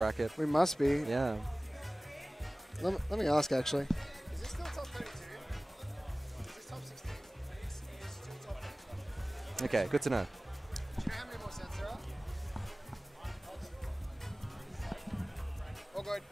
bracket. We must be. Yeah. Let me, let me ask, actually. Is this still top 32? Is this top 16? Okay, good to know. Do you know how many more sets there are? All good.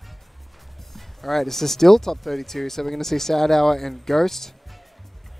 All right, this is still top 32, so we're going to see Sad Hour and Ghost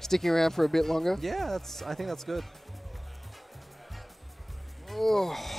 sticking around for a bit longer. Yeah, that's. I think that's good. Oh.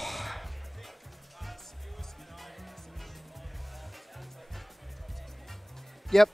Yep.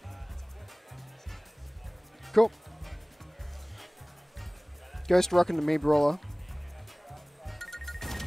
Cool. Ghost rocking the Mii brawler.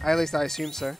At least I assume so.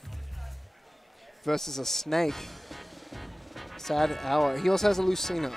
Versus a snake. Sad hour. He also has a Lucina.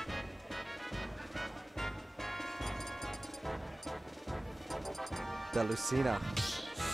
The Lucina.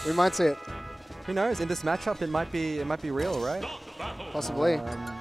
We might see it. Who knows? In this matchup, it might be. It might be real, right? Possibly. Um,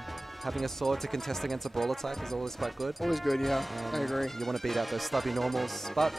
having a sword to contest against a brawler type is always quite good. Always good, yeah. I Um, agree. You want to beat out those stubby normals, but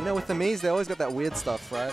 you know, with the Mii's, they always got that weird stuff, right?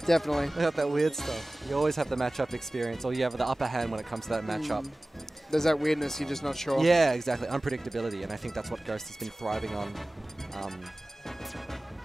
Definitely. They got that weird stuff. You always have the matchup experience, or you have the upper hand when it comes to that matchup. Mm. There's that weirdness, you're just not sure. Yeah, exactly. Unpredictability, and I think that's what Ghost has been thriving on. Um,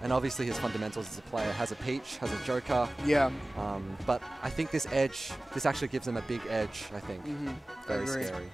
and obviously, his fundamentals as a player has a Peach, has a Joker. Yeah. Um, but I think this edge, this actually gives him a big edge. I think hmm very agree. scary.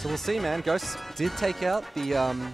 So we'll see, man. Ghost did take out the um,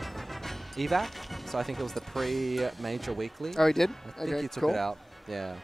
EVAC, so I think it was the pre-major weekly. Oh, he did? I think okay, he took cool. it out. Yeah,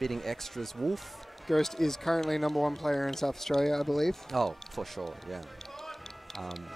beating extras Wolf. Ghost is currently number one player in South Australia, I believe. Oh, for sure, yeah. Um,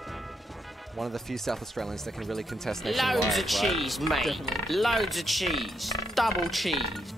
one of the few South Australians that can really contest nationwide. Loads of right? cheese, mate. Definitely. Loads of cheese. Double cheese.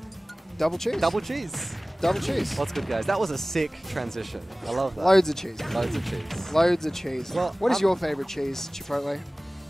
Double cheese. Double cheese. Double cheese. What's good, guys? That was a sick transition. I love that. Loads of cheese. Loads of cheese. Loads of cheese. Well, what is I'm- your favorite cheese, Chipotle?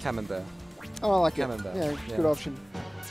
Camembert. Oh, I like it. Camembert, Yeah, yeah. good option.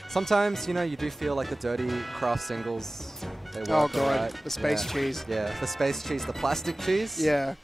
Sometimes, you know, you do feel like the dirty Kraft singles. They oh, work Oh, God. alright. The space yeah. cheese. Yeah, the space cheese, the plastic cheese. Yeah.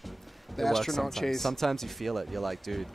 The work astronaut sometimes. cheese. Sometimes you feel it. You're like, dude,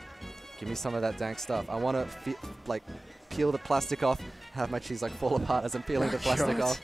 give me some of that dank stuff. I want to fe- like peel the plastic off, have my cheese like fall apart as I'm peeling the Oh, plastic God. off.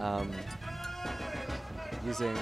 Um, using.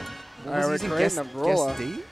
What was using? Guess, guess D.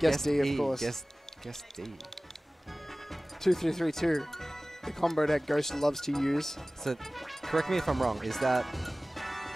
Guess D, of E, course. Guess, guess D. 2332. The combo that Ghost loves to use. So, correct me if I'm wrong. Is that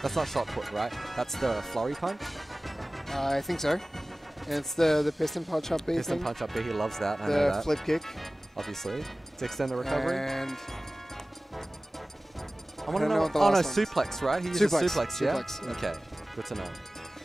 that's not shot put, right? That's the flurry punch. Uh, I think so. And it's the, the piston punch up B Piston thing. punch up B. He loves that. I know the that. flip kick. Obviously, to extend the recovery. And I want to know know. what the oh no, suplex, right? He uses Suplex, suplex, yeah. suplex, yeah. Okay, good to know.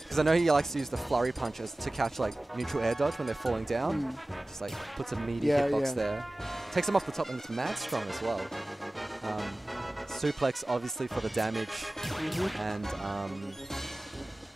Because I know he likes to use the flurry punches to catch like neutral air dodge when they're falling down. Mm. Just like puts a meaty Yeah, hitbox yeah. there. Takes him off the top and it's mad strong as well. Um, suplex obviously for the damage. And um,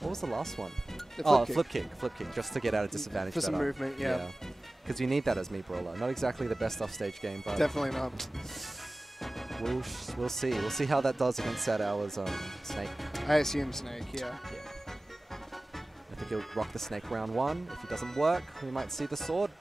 what was the last one? the flip oh, kick. flip kick, flip kick, just to get out of disadvantage. For some better. movement, yeah. Because you need that as Mii brawler. Not exactly the best offstage game, but Definitely not. We'll sh- we'll see. We'll see how that does against Sad Hour's um, Snake. I assume Snake, yeah. Yeah. I think he'll rock the Snake round one. If it doesn't work, we might see the sword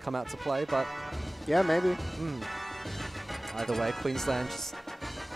come out to play. But Yeah, maybe. mm, either way, Queensland just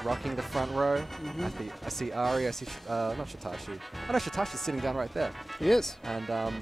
rocking the front row. Mhm. I, see, I see Ari. I see Sh- uh, not Shitashi. Oh no, Shitashi's sitting down right there. He is. And um,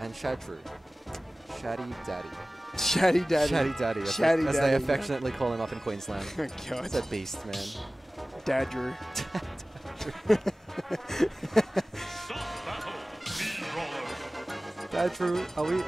and Shadru, Shaddy Daddy. Shatty Daddy. Shaddy Daddy, as, Shaddy they, as Daddy, they affectionately call him up in Queensland. Oh, God. He's a beast, man. Dad Drew. Dad, are we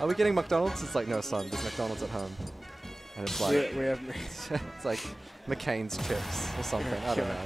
are we getting McDonald's? It's like no, son. There's McDonald's at home, and it's like we, we have. it's like McCain's chips or something. I don't know.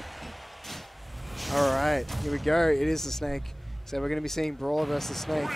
All right, here we go. It is the Snake. So we're going to be seeing Brawler versus Snake.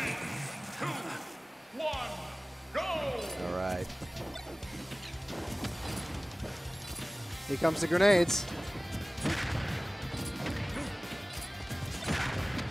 Here comes the grenades.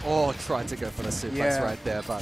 Oh, tried to go for the suplex Yeah. right there, but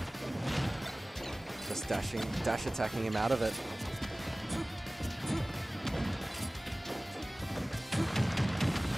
just dashing, dash attacking him out of it.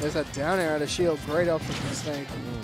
There's that down air out of shield. Great option from Snake. Hmm.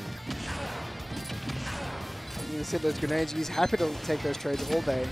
You can see those grenades. He's happy to take those trades all day.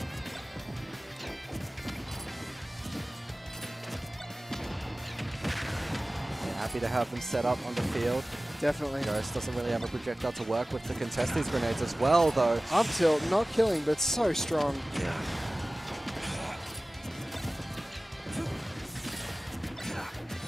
Happy to have them set up on the field. Definitely. Ghost doesn't really have a projectile to work with to contest these grenades as well, though. Up tilt, not killing, but so strong. Yeah.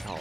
Oh,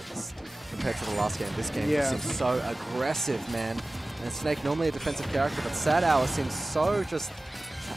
compared to the last game, this game Yeah. seems so aggressive, man. And Snake, normally a defensive character, but Sad Hour seems so just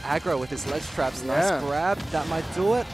aggro with his ledge traps. Nice Yeah. grab. That might do it.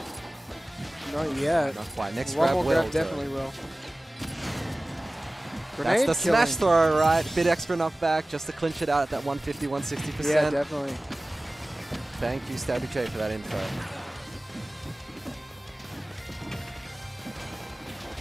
Not yet. Not quite. Next One grab will. grab definitely will. That's the killing. smash throw, right? Bit extra knockback just to clinch it out at that 150, 160%. Yeah, definitely. Thank you, Stabby J, for that info.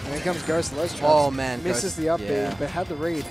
And here comes Ghost Ledge Traps. Oh, man, Misses Ghost- the up B, yeah. but had the read.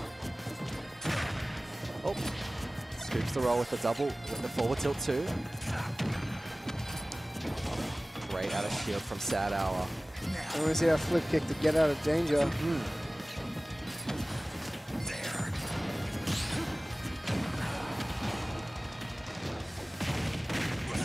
Oh, scoops the roll with the double, with the forward tilt too. Great out of shield from Sad Hour. And we see that flip kick to get out of danger. Mm-hmm.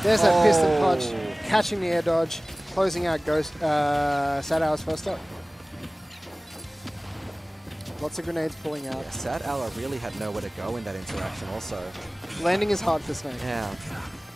There's that piston punch, Oh. catching the air dodge, closing out Ghost uh, Sad Hour's first up. Lots of grenades pulling out. Yeah, Sad Hour really had nowhere to go in that interaction also. Landing is hard for Snake. Yeah.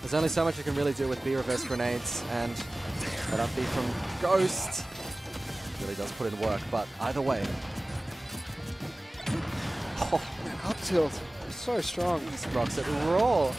There's only so much you can really do with B reverse grenades and that up B from Ghost really does put in work, but either way. Oh, Up tilt, so strong. this rocks it raw.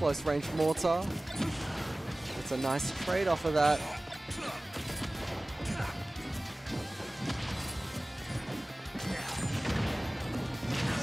Close range mortar. It's a nice trade off of that.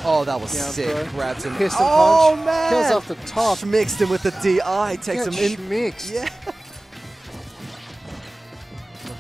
Oh, that was Yeah, sick. bro. Grabs him. Piston oh, punch, man! kills off the top. Mixed him with the DI. Takes Get him in. mixed. Yeah. Look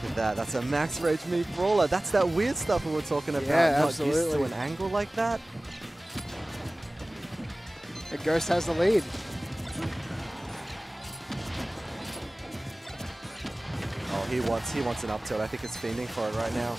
at that. That's a max rage Mii brawler. That's that weird stuff we were talking about. Yeah, Not used to absolutely. an angle like that. The Ghost has the lead. He wants he wants an up tilt. I think it's fiending for it right now.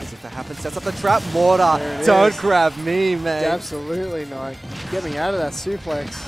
As if that happens, sets up the trap mortar. Don't is. grab me, man. Absolutely not. Get me out of that suplex.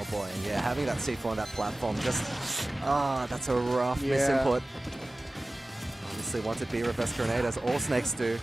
Oh boy, yeah, having that C4 on that platform just ah, that's a rough Yeah. misinput. Obviously wanted B reverse grenade as all snakes do.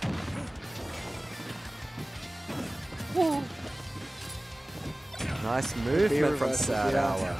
Nice movement from reverses, Sad yeah. Hour.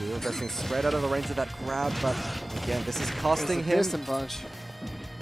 B reversing straight out of the range of that grab, but again, this is costing him piston punch.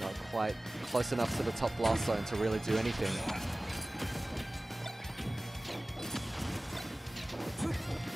not quite close enough to the top blast zone to really do anything.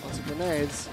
Lots of grenades.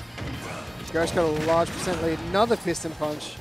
Ghost got a large percent lead. Another piston punch.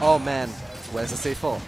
Oh man, where's the C4?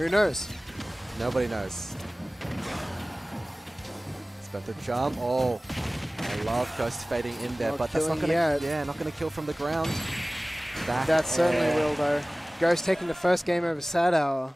Who knows? Nobody knows. Spent the jump. Oh, I love Ghost fading in there, Not but that's not gonna. yet. Yeah, not gonna kill from the ground. Back That certainly will, though. Ghost taking the first game over Sad Hour.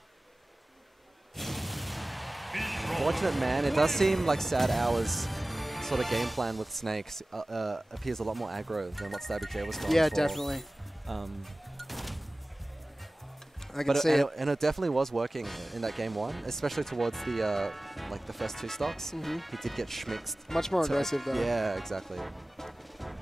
Fortunate man. It does seem like Sad Hours sort of game plan with snakes uh, uh, appears a lot more aggro than what Stabby J was going Yeah, for. Yeah, definitely. Um, I can but see and, it. it, and it definitely was working in that game one, especially towards the uh, like the first two stocks. Mhm. He did get schmixed. Much more aggressive, though. Yeah, exactly.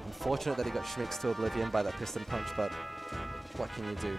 Unfortunate that he got schmixed to oblivion by that piston punch, but what can you do?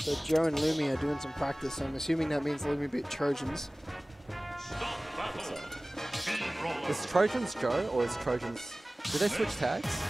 So Joe and Lumi are doing some practice, so I'm assuming that means Lumi beat Trojans. Is Trojans Joe or is Trojans? Did they switch tags?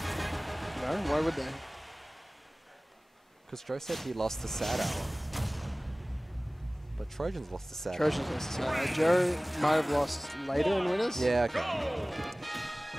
No, why would they? Because Joe said he lost to Sad Hour. But Trojans lost to Sad Hour. Trojans versus uh, Joe might have lost later in winners. Yeah, okay.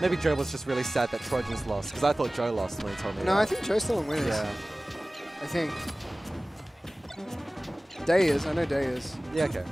Maybe Joe was just really sad that Trojans lost, because I thought Joe lost when he told me No, that. I think Joe's still in winners. Yeah. I think. Day is. I know Day is. Yeah, okay.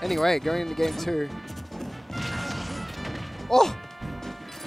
Anyway, going into game two. Oh!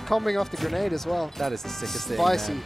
Combing off the grenade as well. That is the sickest thing. Spicy.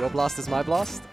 Your blast is my blast?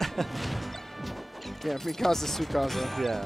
Yeah, Mikasa Sukaza. yeah.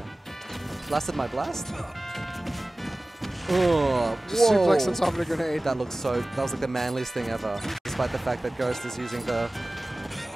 Blasted my blast? Oh, Just suplex whoa. on top of the grenade. That looks so. That was like the manliest thing ever. Despite the fact that Ghost is using the.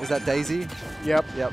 Is that Daisy? Yep. Yep.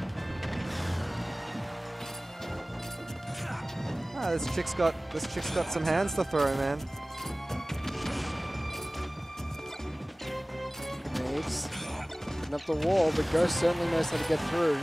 Ah, this chick's got this chick's got some hands to throw, man. Grenades. Putting up the wall, but Ghost certainly knows how to get through.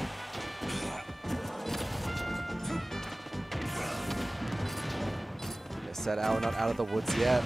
Yeah, Sad hour not out of the woods yet.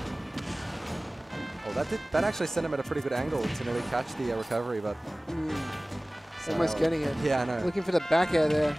Oh, that did that actually sent him at a pretty good angle to nearly catch the uh, recovery, but Mm, Sad almost getting it. Yeah, I know. Looking for the back air there.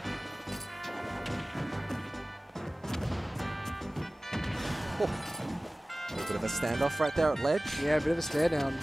A little bit of a standoff right there at ledge. Yeah, a bit of a stare down.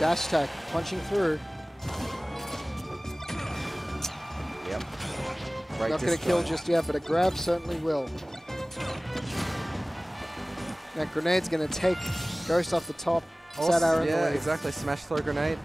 Dash attack punching through. Yep. Great Not going to kill just yet, but a grab certainly will. That grenade's going to take Ghost off the top. Sad Hour yeah, exactly. Smash throw grenade.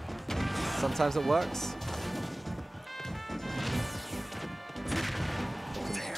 Sometimes it works.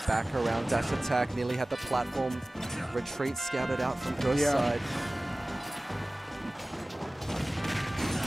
Back around dash attack. Nearly had the platform retreat scouted out from Ghost Yeah. side.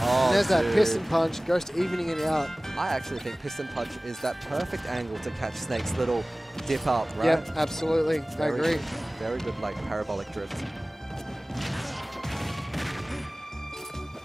Oh, And there's that piston punch. Ghost evening it out. I actually think piston punch is that perfect angle to catch Snake's little dip up, right? Yep, absolutely. I agree. Good, very good, like parabolic drift.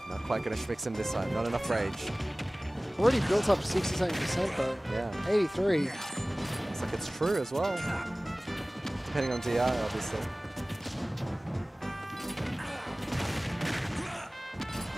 Not quite gonna schmix him this time. Not enough rage. Already built up 67% though. Yeah. 83. Looks like it's true as well. Depending on DI, obviously.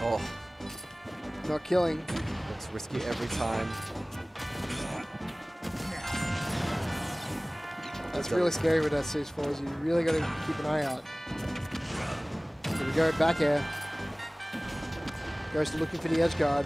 Oh, Not killing. looks risky every time. That's really scary with that 6-4s. You really got to keep an eye out. Here we go, back air. Ghost looking for the edge guard.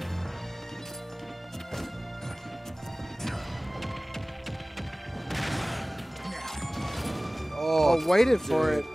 Oh, waited for it.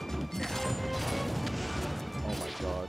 God.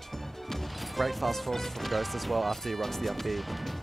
Great fast falls from Ghost as well after he rocks the up B.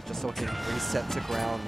Just so it can reset to ground.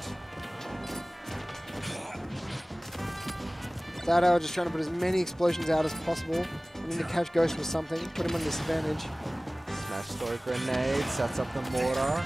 Hour just trying to put as many explosions out as possible. Wanting to catch Ghost with something, put him on disadvantage. Smash throw grenade, sets up the mortar.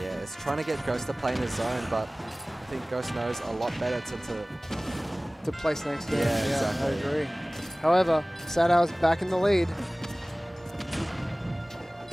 Yeah, it's trying to get Ghost to play in his zone, but I think Ghost knows a lot better to, to To place next game. Yeah, I exactly. agree. However, Sad Hour's back in the lead.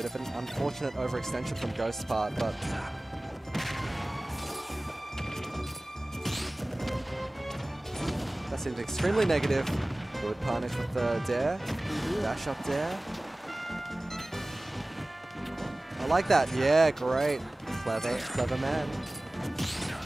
Bit of an unfortunate overextension from Ghost's part, but that seems extremely negative. Good punish with the dare. Dash up dare. I like that. Yeah, great. Clever, clever man.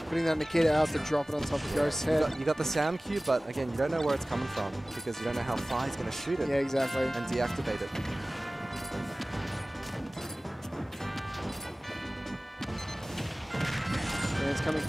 Putting that Nikita out to drop it on top of Ghost's You head. got, you got the sound cue, but again, you don't know where it's coming from because you don't know how far he's going to shoot it Yeah, exactly. and deactivate it.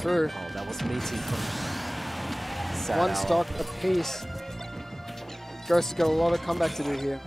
Through. Oh, that was meaty from One Hour. stock apiece. Ghost has got a lot of comeback to do here.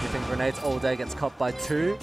Giving grenades all day gets caught by two.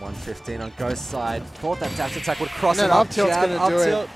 115 on Ghost side. Thought that dash attack would cross And him up. tilt's gonna up do it. tilt.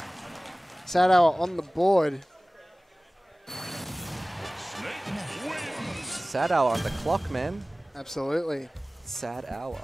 Sad Hour on the board. Sad hour on the clock, man. Absolutely. Sad hour.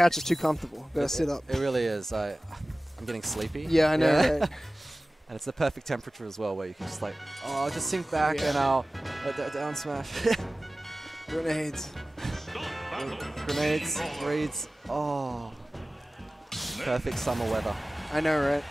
Couch is too comfortable. Better It- sit up. It really is. I, I'm getting sleepy. Yeah, I know, right? and it's the perfect temperature as well, where you can just like, oh, I'll just sink back Yeah. and I'll uh, that down smash. Grenades. Grenades, reads. Oh, perfect summer weather. I know, right?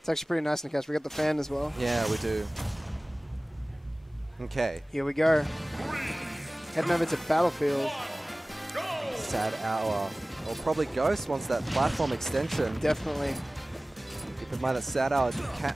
It's actually pretty nice in the couch. We got the fan as well. Yeah, we do. Okay, Here we go. Heading over to Battlefield. Sad hour. or probably Ghost wants that platform extension. Definitely. Keep in mind that Sad Hour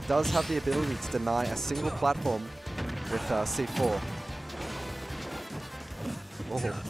does have the ability to deny a single platform with uh, C4. Oh,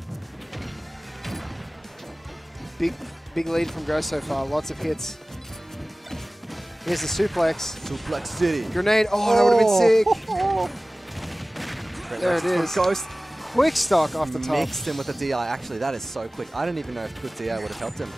Big, big lead from Ghost so far. Lots of hits. Here's the suplex. Suplex City. Grenade. Oh, that would have been sick. There it is. Ghost Quick stock off the top. mixed him with a DI. Actually, that is so quick. I didn't even know if good DI would have helped him.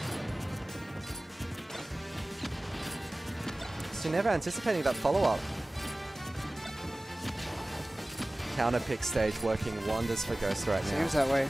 So never anticipating that follow-up. Counter pick stage working wonders for Ghost right now. Seems that way.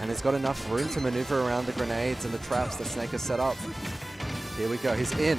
And he's got enough room to maneuver around the grenades and the traps that Snake has set up. Here we go, he's in.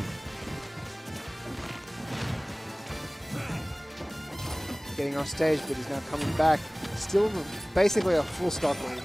Getting off stage, but he's now coming back. Still basically a full stock lead.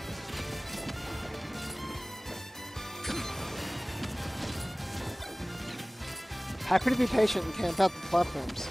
Happy to be patient and camp out the platforms.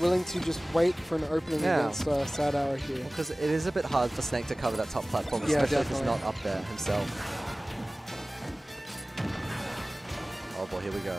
Willing to just wait for an opening Yeah. against uh, Sad Hour here. Because it is a bit hard for Snake to cover that top platform, Yeah, especially if he's not up there himself. Oh boy, here we go.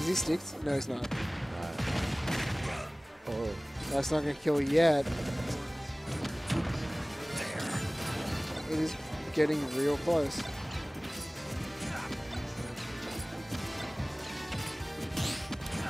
Is he sticked? No, he's not. Oh, That's not going to kill yet. It is getting real close.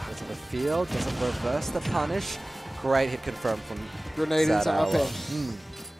goes to the field, doesn't reverse the punish. Great hit confirmed from Grenade Sad into up air. Hmm.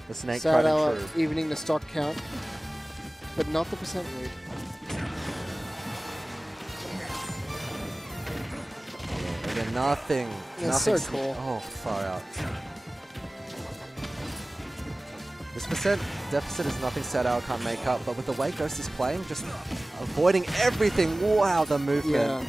The Snake Sad evening the stock count, but not the percent lead. Nothing. So nothing. cool. Oh, far out. This percent deficit is nothing Sad out, can't make up, but with the way Ghost is playing, just avoiding everything. Wow, the movement. Yeah.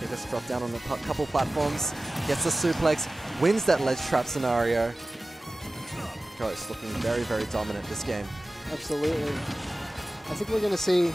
He just dropped down on a couple platforms, gets the suplex, wins that ledge trap scenario. Ghost looking very, very dominant this game. Absolutely. I think we're going to see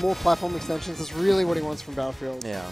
more platform extensions. That's really what he wants from Battlefield. Yeah.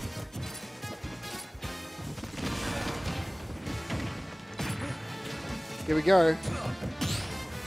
Here we go.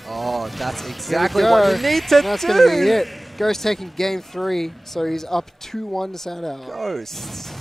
Oh, that's exactly what you need to That's do. going to be it. Ghost taking game three, so he's up 2-1 to Sad Hour. Ghosts.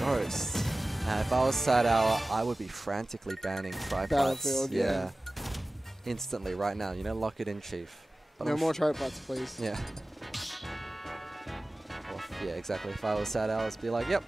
Ghosts. Now, if I was Sad I would be frantically banning tripods. Battlefield, yeah. Instantly, right now. You know, lock it in, Chief. But No I'm more tripods, please. Yeah. Well, yeah, exactly. If I was Sad I'd be like, yep,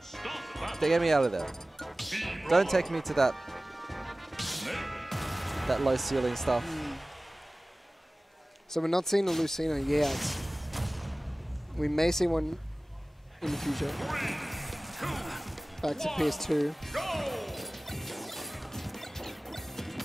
they get me out of there. Don't take me to that that low ceiling stuff. So we're not seeing a Lucina yet. We may see one in the future. Back to PS2.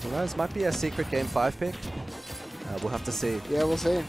Who knows? Might be a secret Game 5 pick. Uh, we'll have to see. Yeah, we'll see.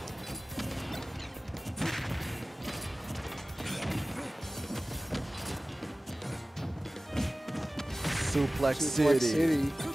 Suplex, Suplex City. City.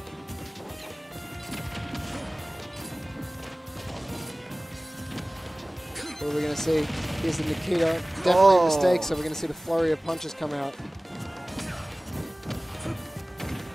What are going to see? Here's the Nikita. Definitely a Oh. mistake, so we're going to see the flurry of punches come out.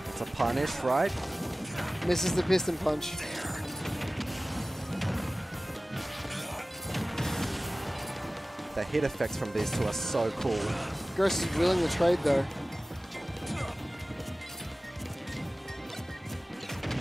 It's a punish, right? Misses the piston punch. The hit effects from these two are so cool. Ghost is willing to trade, though.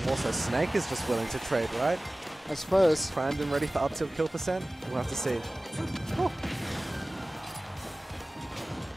Also, Snake is just willing to trade, right? I suppose. Primed and ready for up tilt kill percent? We'll have to see.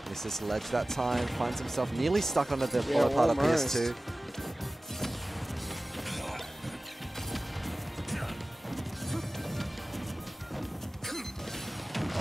Misses ledge that time, finds himself nearly stuck under the Yeah, part of almost. PS2.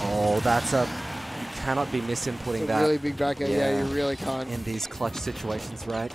Oh, that's a... You cannot be misinputting that really big back air. Yeah. Yeah. you really can't. in these clutch situations, right?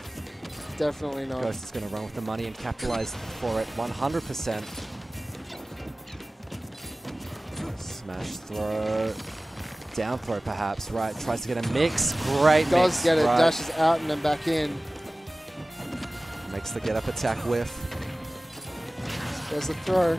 Definitely not. Ghost is going to run with the money and capitalize for it 100%. Smash throw. Down throw perhaps, right. Tries to get a mix. Great Does mix. get it, right. dashes out and then back in. Makes the get up attack whiff. There's the throw.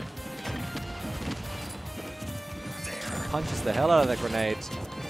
Punches the hell out of the grenade.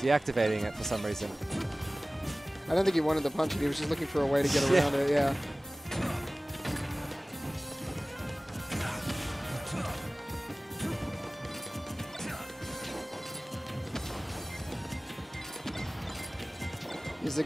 Deactivating it for some reason. I don't think he wanted the punch. He was just looking for a way to get Yeah. around it. Yeah.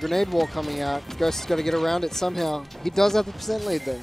Grenade wall coming out? Ghost's got to get around it somehow. He does have the percent lead though.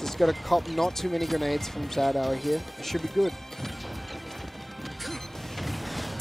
Just got to cop not too many grenades from Sad Hour here. It should be good.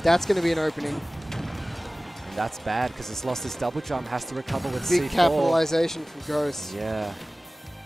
That's going to be an opening. And that's bad because it's lost his double jump. Has to recover with Big C4. capitalization from Ghost. Yeah.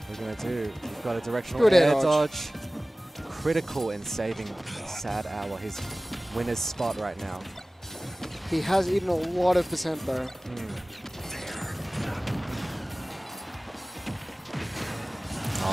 We're going to do? We've got a directional Good air air dodge. dodge. Critical in saving Sad Hour, his winner's spot right now. He has eaten a lot of percent though. Hmm.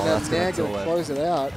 Oh, and that's Nair going to close it out.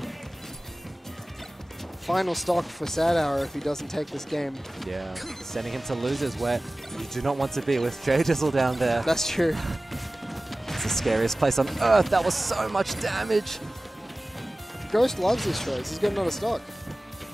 Final stock for Sad Hour if he doesn't take this game. Yeah, sending him to losers where you do not want to be with J Dizzle down there. That's true. It's the scariest place on earth. That was so much damage. Ghost loves this choice. He's got another stock.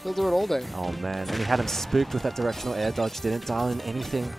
He'll do it all day. Oh man, and he had him spooked with that directional air dodge. Didn't dial in anything.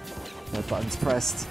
No buttons pressed.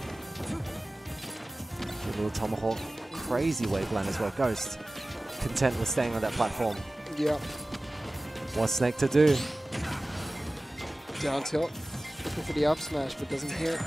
Good little tomahawk. Crazy wave land as well. Ghost content with staying on that platform. Yep. What's Snake to do? Down tilt. Looking for the up smash, but doesn't hit.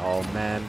Oh man.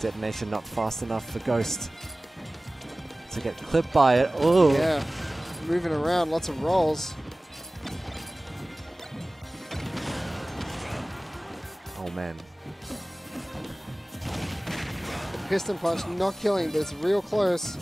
Detonation not fast enough for Ghost to get clipped by it. Oh, Yeah. Moving around, lots of rolls. oh man. The piston punch not killing, but it's real close.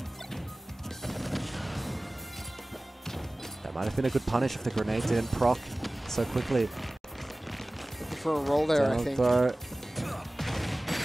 That might have been a good punish if the grenade didn't proc so quickly. Looking for a roll there, I think. throw.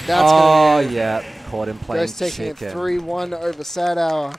That's oh gonna yeah, caught him playing Ghost taking chicken. it 3-1 over Sad Hour.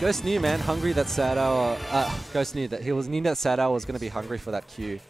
Ghost knew, man, hungry that Sad Hour. Uh, Ghost knew that he was knew that Sad Hour was going to be hungry for that Q,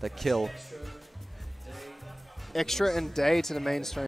that kill. Extra and day to the mainstream.